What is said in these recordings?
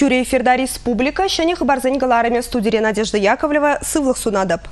Тюре эфирда республика, хабарзен галарыме студия Надежда Яковлева сывлық сунадып.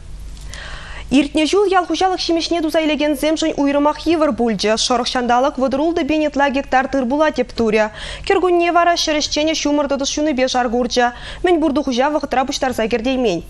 Иртне жул ялхужалық шимешне дузайлеген земжін уйрымақ евір бүлді. Шорықшандалық вадырулды бенетла гектар тыр була деп туря. Кергунне вара шерешчене шумырды дұшуны бе жаргурджа. Мен бурду хужа вақытра бұштар загердеймен.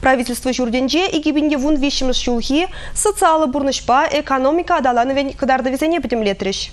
Правительство жүрденже егебінде вун вешіміз шулхи, социалы бурнышпа, экономика адаланы кадарды везене бітімлетріш.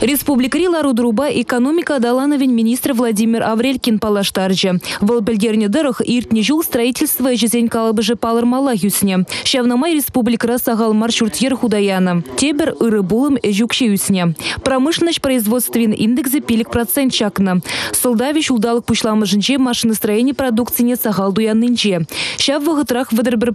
Республика Рудруба экономика адалановин министр Владимир Аврелькин палаштаржы. Вол білдеріне дырық иртне жул строительство жезен калыбыжы палырмала юсне. Шавнамай республика сағал маршрутер худаяна. Тебер ыры булым жүкше юсне. Промышленность производствен индексы пилік процент чакна. Солдавиш улдалық пушламыжынче машиностроение продукции не сағал дуянынче. Шав вағытрах выдырбір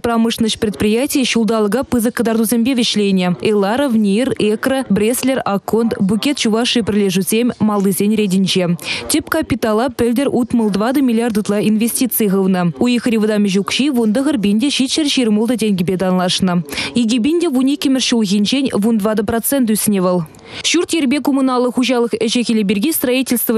промышленность предприятие шулдалыга пызык кадардузембе вешление. Элара, Внир, Экра, Бреслер, Аконт, Букет чуваши прилежутем малдызен рединче. Тип капитала пельдер ут мылдвады миллиардытла инвестиции гывна. У их реводами жукши вундагар бинде шичер ширмулда деньги беданлашна. Бинде вуни кемерши ухинчень вундвады процент үсневал. Шурт ербе коммуналы хужалых эшекеле берги строительства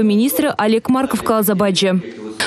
министра Олег Марков Калзабаджи.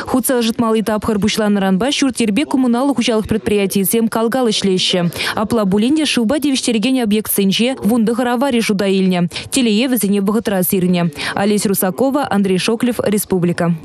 Хуца житмалы тапхар бушланыранба шурт ербе коммуналы хужалых предприятий зем калгал ишлеще. Апла булинде шуба девиштереген объект сенче вундагар аварий жудаильня. Телеев зене богатра сирне. Олесь Русакова, Андрей Шоклев, Республика.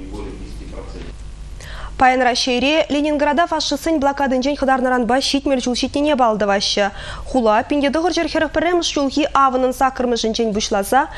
Паян шейре Ленинграда фашисын блокадын хыдарнаран ба шитмел жул шитнене балды вашы. Хула пинде дұғыр жер херық піріміш жулхи авының сақырмышын жен бұшласа,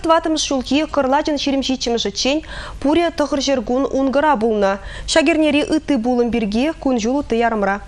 тватымыш жулхи кырладжын шерім шитчіміші чен пуре тұғыр жер гун унгыра бұлна. Шагернери ыты бұлын бірге күн жулы ярымра.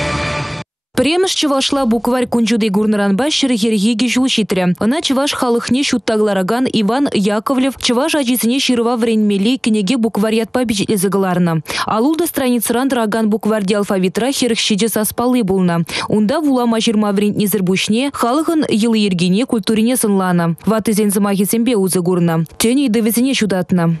Премыш чывашла букварь кунжуды гурнаранба шерхерхеги жулшитре. Она чываш халыхне шуттаглараган Иван Яковлев чываш ажизіне широва вренмели кенеге букварят побежит загаларна. Алулда страницыран раган букварди алфавитра херхшиде саспалы булна. Унда вулама жирма врен низербушне халыхын йылы ергене культурине сынлана. Ваты замахи узы гурна. Тени чудатна.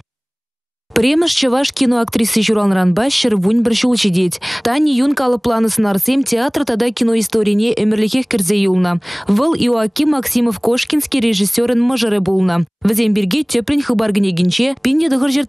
Премыш чываш киноактрисы журалнранба шырвунь бір чидеть. Тани юн калы планы сынарсем театр тада кино историне эмерлихех кірзе юлна. Выл Иоаким Максимов Кошкинский режиссерын мажары булна. Візен бірге тепрін хыбаргыне генче, пинде дығыр жер.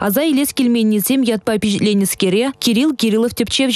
Аза илес келменнесем пижленескере Кирилл Кириллов тепчев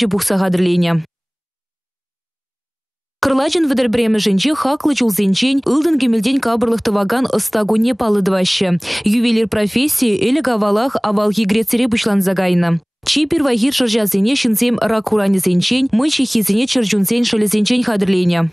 жібухсағадырлене. Кырлачын выдырбреме жінче хаклы чулзенчен ылдын кемелден кабырлықты ваган ыстагуне палыдваще. Ювелир профессии элі гавалах авалхи грецере загайна. Чипер вахир шыржазене шинзем ракурани зенчен, мычи хизене чыржунзен шылезенчен хадырлене.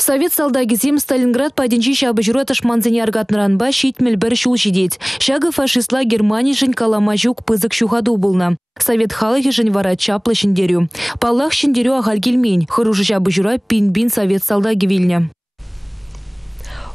Совет салдагизем Сталинград паденчи шабы жүрі ташманзыне аргатныранба шитмел бір шул жидет. Шагы фашистла Германия жын каламажук пызык шухаду булна. Совет халахи жын вара чаплы шиндерю. Паллах шиндерю ағал келмейн. Хыружы шабы жүрі пин-бин совет салдаги вильня.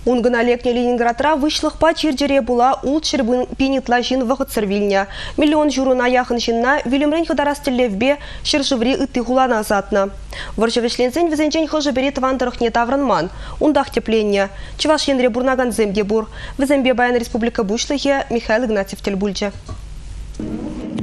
Унгына лекне Ленинградра вышлых па чердере була ул чербын пенитла жин вағыт сырвильня. Миллион журуна яхын жинна вилімрен хыдарас тілевбе шыржыври ыты хулана затна. Варжевешлензен візенчен хыжы бере тавандырық не таврынман. Ундах тепленне. Чываш енре бурнаган земде бур. Візембе баян республика бушлыхе Михаил Игнатьев Тельбульче.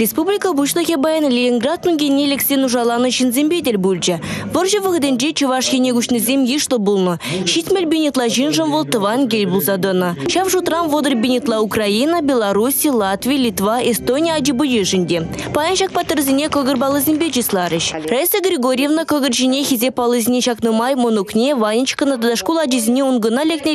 Республика Бушлахе баян Ленинград мүнгене лексен ужаланы шинзембетел бульча. Боржы вғыденже чуваш ене зем ешті бұлны. Шитмел бенетла жинжын вол тыван гел бұлзадына. Шав жутран водыр бенетла Украина, Беларуси, Латвия, Литва, Эстония аджибы ешінде. Паяншак патырзіне когырбалы зембечисларыш. Раиса Григорьевна когыржине хизе палызіне шакнымай монукне Ванечканы дадашкул аджизіне унгына лекне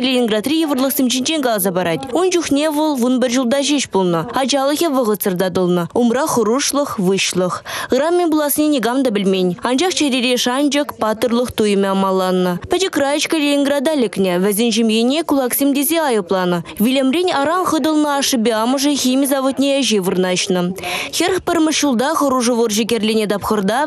Ленинградри еврлық сымчинчен галза барать. Он жухне вол вун бір жылда жеш бұлны. Ажалыхе вғыцырда дылны умра хурушлых вышлых. Грамме буласыне негам да білмень. Анжақ черере шанжак патырлых туйме амаланна. Пәчі краечка Ленинграда лекне, вәзін жемьене кулаксим дезе айыпланы. Вилемрень аран хыдылна ашыбе амыжы хими заводне живырнашны. Херх пармашулда хуружы воржы керлене дапхырда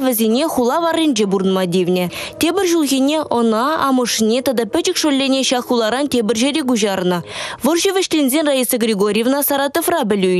вәзіне хула варынже бурнма дивне. Тебір жылхине она амышне тада пәчік шөллене шахуларан тебір жері гужарна. Воржы вәшлензен Раиса Григорьевна Саратов рабелю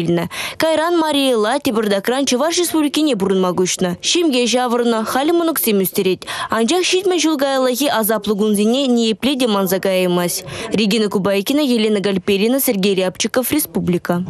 Кайран Мария Тибірдакран Чуваш республикине бұрынмагушна. Шимге жавырна халі мұнық семюстерет. Анжақ шитме жылгайлахи азаплы гунзине неепле деман загайымас. Регина Кубайкина, Елена Гальперина, Сергей Рябчиков, Республика.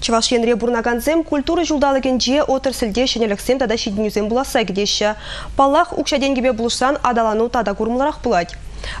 Чываш енре бурнаганзем культура жулдалыгенже отырсылде шенеліксем тада шидінюзем буласа кедеші. Паллах укшаденгебе булышсан адалану тада курмларах булать.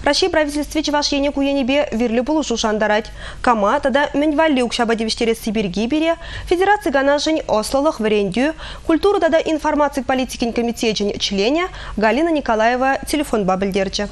Россия правительстве чеваш ене куенебе вирлі булышу шандарать. Кама тада мінвалли укшаба девиштере Сибирьги бере, Федерация гана жын ослолық врендю, культура тада информация политикин комитетчен члене Галина Николаева телефон бабылдерчі.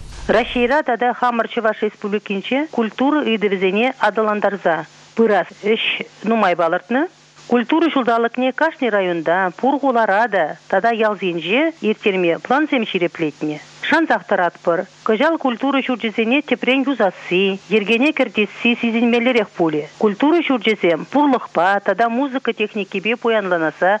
Россияда тада хамыр Чуваш республикинче культура үйдірзене адаландарза. Пырас үш нумай балыртны, Культура жулдалыкне кашни районда, пургуларада, тада ялзинже, ертерме план земширеплетне. Шанзақтарат пыр. Кыжал культура шуржезене тепрен юзасы, ергене кірдесі сизинмелерек пуле. Культура шуржезем пурлықпа, тада музыка техникебе поянланаса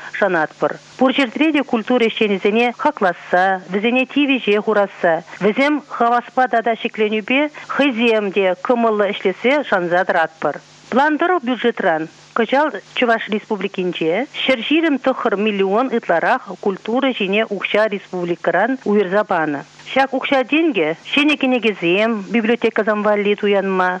шанат пыр. Пурчертреде культура шенезене хакласа, візене тивеже хураса, візем хаваспа тада шекленюбе хыземде кымылы ішлесе шанзадырат пыр. Пландырық бюджетран Кыжал Чуваш республикинче шерширим тохыр миллион ытларах культура жине Укша республикаран уйрзабаны. Шак Укша деньги шенекенегезем, библиотека замвалли туянма,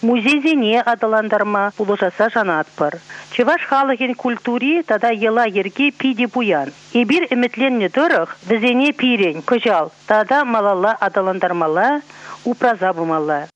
музей зене адаландарма пулышаса жанатпыр. Чуваш халыхин культури тада ела ерге пиди буян. Ибир эметленне дырых візене пирен, кыжал, тада малала адаландармала, упраза бумала.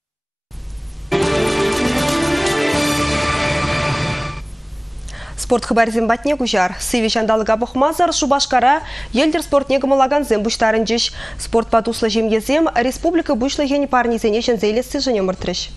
Спорт хабарзен батне кужар. Сыви шандалыга бұқмазар шубашкара елдер спортне гымалаган зем бұштарын жеш. Спорт патуслы жемгезем республика бұшлы ені парнизене жензейлесі және мұртырыш.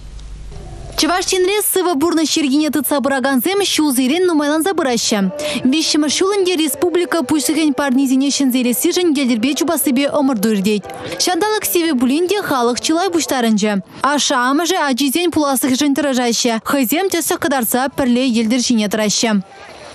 Чеваштинре сыва бурна шергине тыца бураганзем шузырен нумайлан забыраща. Вещима шулынде республика пуйшыген парнизине шензеле сижен гелдербе чубасыбе омырдырдейт. Шандалык севе булинде халық чылай буштарынжа. Аша амыжы ажизен пуласық жын тыражаща. Хызем тесі қыдарса пірле елдер жине тыраща.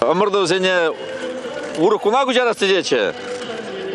Омырды сене уры куна кужарасы жече.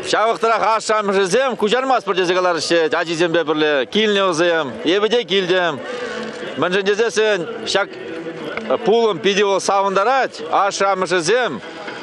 Шавықтырақ ашам жезем, кужармас бір жезегалар ше, ажизем бе бірле, килне озем, ебеде килдем. Мынжын жезесен шак пулым пидео савындарать, ашам жезем,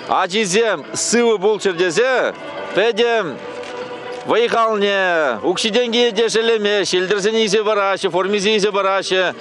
ажизем сывы булчыр дезе, педем Вайхалне, укшиденге дешелеме, шелдірсен изе барашы, формизе изе барашы.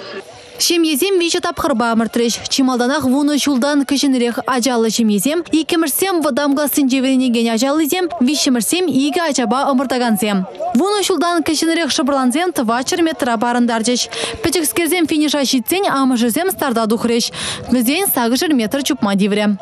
Шемезем вичі тапқырба мұртырыш. Чималданақ вуны шулдан кішінірек ажалы шемезем, икімірсем вадамға сінжеверінеген ажалызем, вишімірсем игі ачаба ымыртаганзем. Вуны шулдан кішінірек шыбырланзем тывачыр метра барындаржыш. Печекскерзем финиша шитсен амыжызем старда духрыш. Візен сағышыр метр чупма дивре.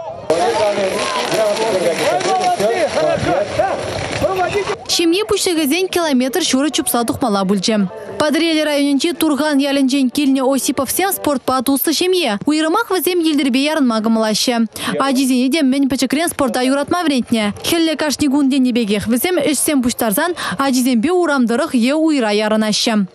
Шемье пүштегізен километр шуры чупса тухмала бүлчем. Падрели районенче Турган ялінчен келіне Осипов сем спорт патусы шемье. Уйрымақ візем елдербе ярын магымылашы. Ажизене де мен пачекрен спорта юратма врентне. Хелле кашни гунден небегех візем үшсем пуштарзан ажизембе урамдырық е уйра ярынашы.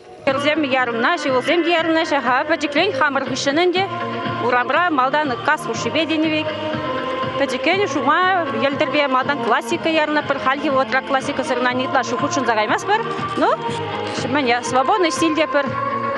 Зем ярымнашы, ол зем ярымнашы, ха, пачеклен хамыр хышынынде, урамра малдан денебек. Пачеклен шума елдербе малдан классика ярына пір халги отра классика сырнанитла шухучын загаймас пір. Ну, мен свободный стильде пір.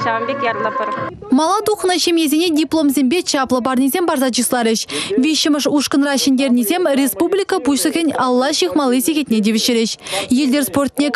Шамбек ярла пір. Мала тухна шемезене диплом зембе чаплы барнизем барзачысларыш. Вишімыш ушкынра шендернизем республика пуйсыкен алла шихмалы секетне девішереш. Елдер спортне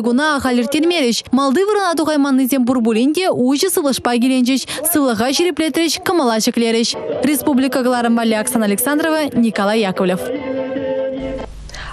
гуна ахалертелмереш. Малды вырына тухайманнызем бурбулинде уйчы сывлышпа келенчеш. Сывлыға жереплетреш кымала шеклереш. Республика Гларым Оксана Александрова, Николай Яковлев.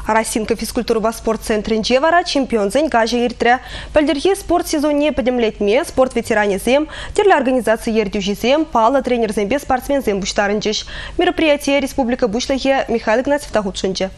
Расинка физкультура спорт центрінде вара чемпион зен гажы ертірі. Пәлдерге спорт сезонне подемлетме, спорт ветеране зем, терлі организация ердюжі зем, пала тренер зембе спортсмен зем бұштарын. Мероприятие Республика Бушлахе Михаил Игнатьев Тахутшынчы.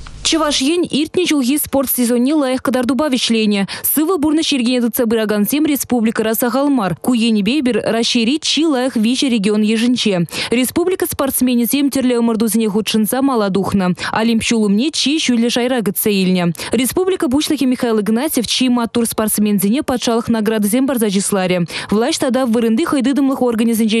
Чуваш ен иртне жылги спорт сезонне лайық кадар дубавишление. Сывы бурны шергене цабыраган сем республика Расахалмар. Куени бейбер расшири чи лайық вичи регион ежинче. Республика спортсмени сем терле ымырдузіне худшынса маладухна. Олимп чулымне чи шүлі шайра гыцаильня. Республика Бушлахи Михаил Игнатьев чи матур спортсмензіне патшалық награды зем барзачисларе. Влаsh тада вырынды хайдыдымлық организінже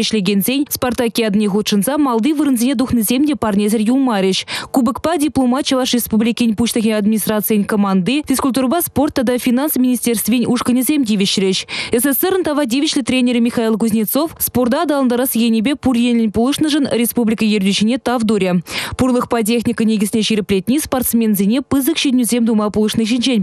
ишлегензен спартакиадне худшынса малды вырынзіне духны земде парнезер юлмариш. Кубокпа диплома Чуваш республикин пуштахи администрациян команды, физкультурба спорта да финанс министерствен ушканезем дивишреш. СССР тава дивишлі тренері Михаил Кузнецов спорда даландарас енебе пурьенлин пулышныжын республика ердючине тавдуре. Пурлых по техника негесне шереплетни спортсмензине пызык шеднюзем дума пулышны жинчен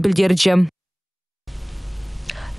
білдерчі.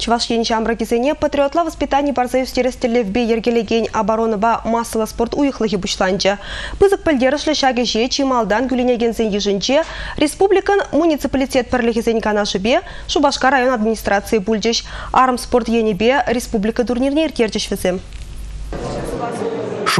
Чуваш ен жамры кезене патриотла воспитание барзаю стерестелевбе ергелеген обороныба массовый спорт уйықлығы бұшланчы. Пызық пілдерішлі шаге же чималдан гүленегензен ежінче республикан муниципалитет пірлігізен канашыбе Шубашка район администрации бүлдеш. Арм спорт енебе республика турнирне еркердіш візім.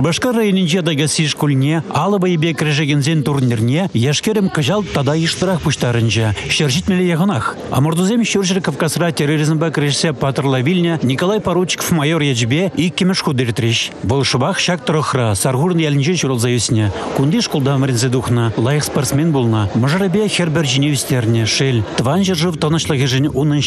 Шубашкар районинче дагасы школьне алыбы ебе крежегензен турнирне яшкерем кажал тада иштырах пуштарынча. Шержитмеле ягонах. Амурдузем шуршер Кавказра терроризмба крежсе Патр Вильня, Николай Поручиков майор Ячбе и Кемеш Худеритриш. Был шубах шак трохра, саргурн ялинче чурал заюсне. Кунди школда мринзе духна, лайх спортсмен булна. Мажарабе хербер жиневистерне, шель. Тван жержив тонашлаге жин унын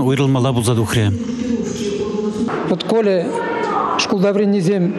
уйрылмала булзадухре. Вот коле школда вренезем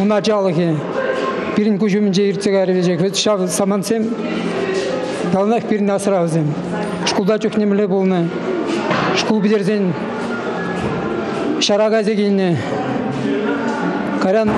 у началыхе пирин кужуминже ирцегари вежек вет шав самансем далнах пирин асыравзем школда чок немле болны школ бидерзен шарага зегине карян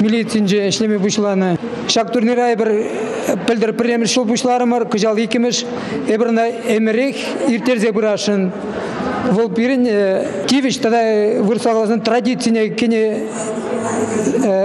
милицинже эшлеме бушланы шак турнира бир пилдер премир шул бушларымыр кыжал икимиш эбирна эмерек иртерзе бурашын Вол пирин кивиш тогда вырсаласын традицияне кене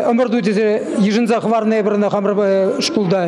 ымырдуйдезе ежин захварная біріне хамыр шкулда.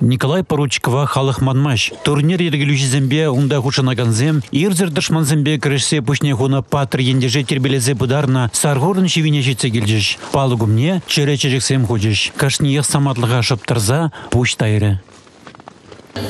Николай Поручикова халық манмаш. Турнир ергелуші унда хушанаганзем, ирзер дышманзембе кірішсе пушне хуна патр ендеже тербелезе бударна саргорын шивине жетсе келжеш. Палыгумне чере черексем ходеш. Кашниех саматлыға шыптырза пуш тайры.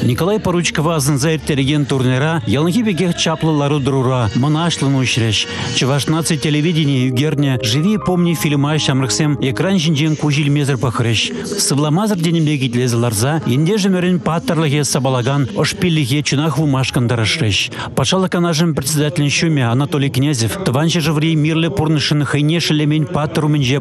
Николай Поручкова азынза эртереген турнира ялынхи чаплылары друра, мынашлын ушреш. Чуваш наци телевидение югерне живи помни фильма шамрыксем экран жинжен кужил мезер пахреш. Сывламазыр денембе гитлезларза, инде жемерин паттарлыге сабалаган ошпиллиге чунах вумашкан дарашреш. Пашала канажым председатель шуме Анатолий Князев, тванче живри мирле пурнышын хайне шелемень патруменже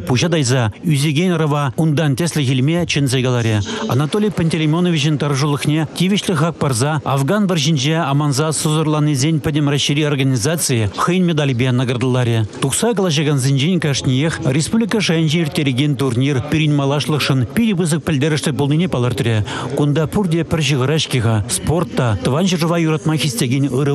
пужадайза, үзеген рыва ундан тесле хилме чензегаларе. Анатолий Пантелеймоновичын таржулыхне Тивишлі хак парза Афган баржинже аманза сузырланы зень падем расшири организации хейн медали бе наградыларе. Тухса галажеган зинжин кашниех республика шайынжер тереген турнир перин малашлықшын перебызык пілдерішті болныне палартыре. Кунда пурде піржігірашкиға спортта тван жырва юратма хистеген ыры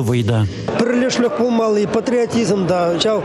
вайда. Бірлешлік болмалы патриотизмда, чау,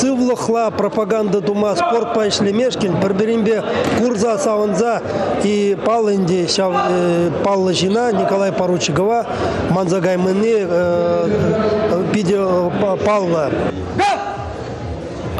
сывлықла пропаганда дума спорт пайшлемешкин, бірбірінбе курза сауынза и палынде шав палла жина Николай Поручикова манзагай мыны биде палла.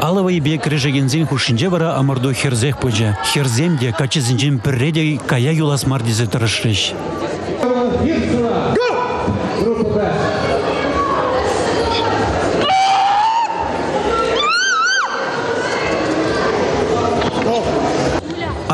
Алова и бек режегензин хушинже вара амарду херзех пыжа. Херземде качызинжин пірреде кая юлас мардизе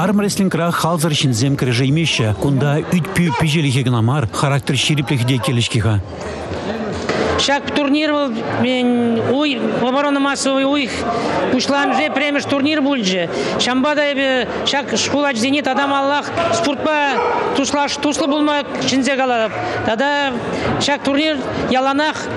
тұрышреш. армрестлингра халзар шинзем кірежі имеща, кунда үтпі пижеліхе гнамар, характер шириплихде келішкиға. Шак турнир мен уй оборона массовый уй ушлам же премеш турнир бульже. Шамбада шак школа зенит адам Аллах спортпа туслаш туслы булма чинзе кала. Тада шак турнир яланах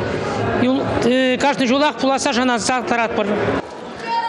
каждый жулах пуласа жана сактарат бар.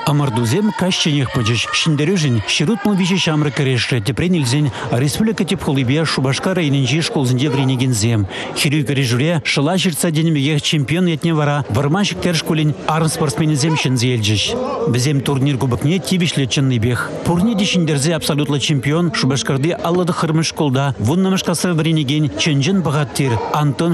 Амардузем кащенех пыжыш. Шиндережин ширут мылбише шамры керешре тепренилзен республика тип холыбе Шубашка районинжи школзынде вренегензем. Хирю кережуре шыла жирца денемеге чемпион етне вара варманшик тер школин арм спортсменізем шынзелжіш. Бізем турнир кубокне тибишле чынный бех. Пурне дешіндерзе абсолютно чемпион Шубашкарды аллады хырмы школда вуннамышкасы вренеген ченжин бағаттир Антон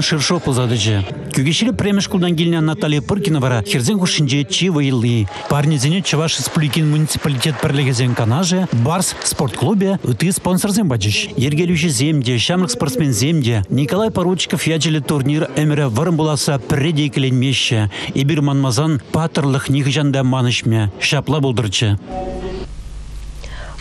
Ширшов пызадыжы. Күгешілі премеш школдан келіне Наталья Пыркина вара херзен хушинже чи вайылы. Парнезене Чаваш Сплюкин муниципалитет пірлігізен канаже, Барс спортклубе үті спонсорзен бачыш. Ергелуші земде, шамрық спортсмен земде, Николай Поручиков ячелі турнир әмірі варым боласа пірреде келенмеші, ебір манмазан патырлық нихжанда манышме, шапла болдырчы.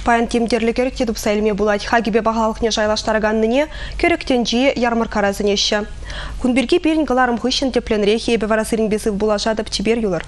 Паян темдерлі керек тедіп сәліме болады. Хагибе бағалықне жайлаштарыганныне керектен жиі ярмаркара зінеші. Күнберге берін ғыларым ғышын тепленрехе ебе варасырын бесіп булашадып чибер юлар.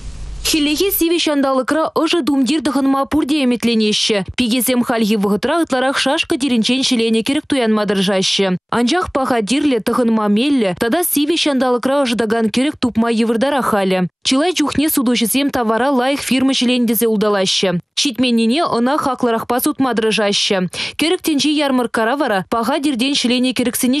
Хилехи сиви шандалыкра ыжы думдир дыхынма пурде эметленеші. Пигесем хальхи вғытра ытларах шашка диринчен шилене керек туян мадыржашы. Анжақ паха дирле тыхынма мелле, тада сиви шандалыкра ыжыдаган керек тупма евырдара халі. Чилай чухне судушысем товара лайық фирма шилендезе улдалашы. Щитменнине она хакларах пасут мадрыжаще. Керек тенчи ярмаркара вара пага дерден шлене керексене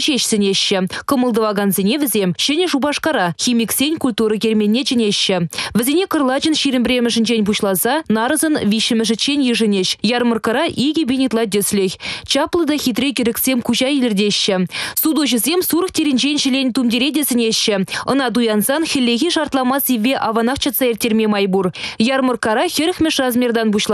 шешсенеще. Кымылдываганзене візем шене жубашкара химиксен культуры керменне ченеще. Візене кырлачын ширембремешін чен бушлаза, нарызын вишемеші чен еженеш. Ярмаркара иги бенетла деслех. Чаплыда хитре керексем куча илердеще. Судочызем сурық теренчен тумдередесінеще. Она дуянсан хеллехи шартлама сиве аванах чацаер терме майбур. Ярмаркара херхмеш размердан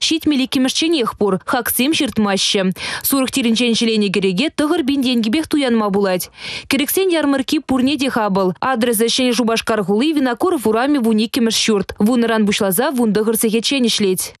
щит меликкемеш ченех пур. Хаксем шертмаще. Сурық теренчен шелене кереге тұғыр бенденгебех туянма булать. Керексен ярмарки пурне дехабыл. Адресі шене жубашкар гулы винокур вурами. Вуныран бушлаза вундығыр сегечен ишлеть.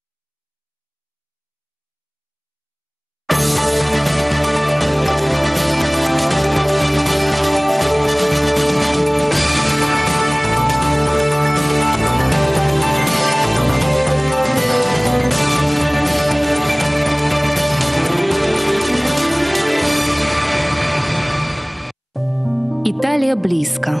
Италия близко.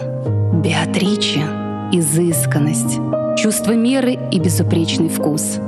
Беатриче – изысканность, чувство меры и безупречный вкус.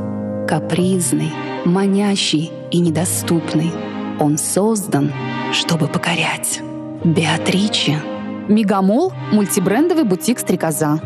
Капризный, манящий и недоступный. Он создан, чтобы покорять. Беатриче. Мегамол – мультибрендовый бутик «Стрекоза».